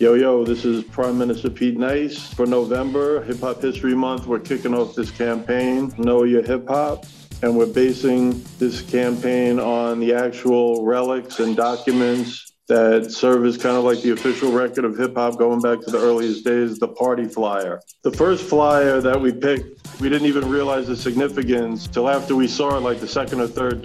Yo, yo, this is Prime Minister Pete Nice. For November, Hip Hop History Month, we're kicking off this campaign, Know Your Hip Hop. And we're basing this campaign on the actual relics and documents that serve as kind of like the official record of hip hop going back to the earliest days, the party flyer. The first flyer that we picked, we didn't even realize the significance till after we saw it like the second or third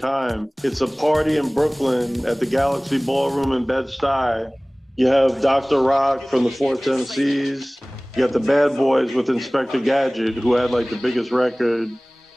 time. It's a party in Brooklyn at the Galaxy Ballroom in Bed-Stuy. You have Dr. Rock from the Force MCs. You got the Bad Boys with Inspector Gadget, who had like the biggest record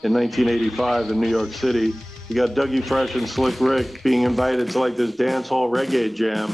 in 1985 in New York City. You got Dougie Fresh and Slick Rick being invited to like this dance hall reggae jam.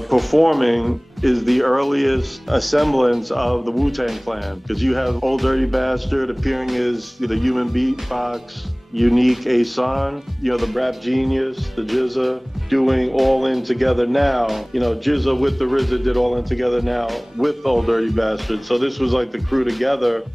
Performing is the earliest assemblance of the Wu Tang Clan because you have Old Dirty Bastard appearing as the human beatbox, unique Ason, you know, the rap genius, the GZA, doing All In Together Now. You know, GZA with the RZA did All In Together Now with Old Dirty Bastard. So this was like the crew together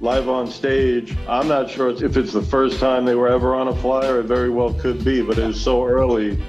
live on stage. I'm not sure if it's the first time they were ever on a flyer. It very well could be, but it was so early.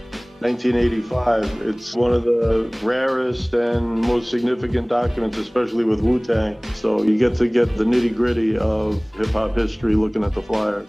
1985. It's one of the rarest and most significant documents, especially with Wu Tang. So you get to get the nitty gritty of hip hop history looking at the flyer.